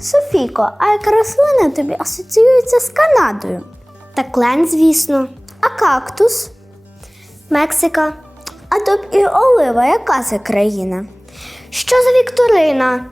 Софійко, а яка рослина тобі асоціюється з Канадою? Та клен, звісно. А кактус? Мексика. А тоб і олива, яка це країна? Що за Вікторина?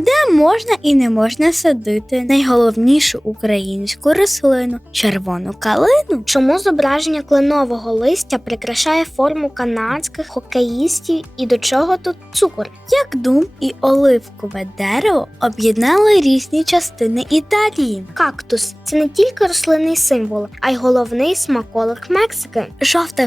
Де можна і не можна садити найголовнішу українську рослину червону калину. Чому зображення кленового листя прикрашає форму канадських хокеїстів і до чого тут цукор? Як дум і оливкове дерево об'єднали різні частини Італії. Кактус це не тільки рослинний символ, а й головний смаколик Мексики. Жовта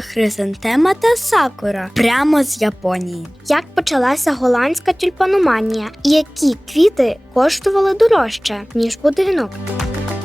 хризантема та сакура прямо з Японії. Як почалася голландська тюльпаноманія і які квіти коштували дорожче, ніж будинок?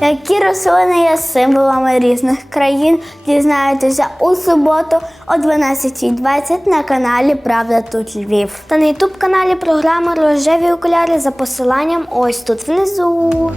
Які рослини є символами різних країн, дізнаєтеся у суботу о 12.20 на каналі Правда тут Львів. Та на ютуб каналі програми Рожеві окуляри за посиланням ось тут внизу.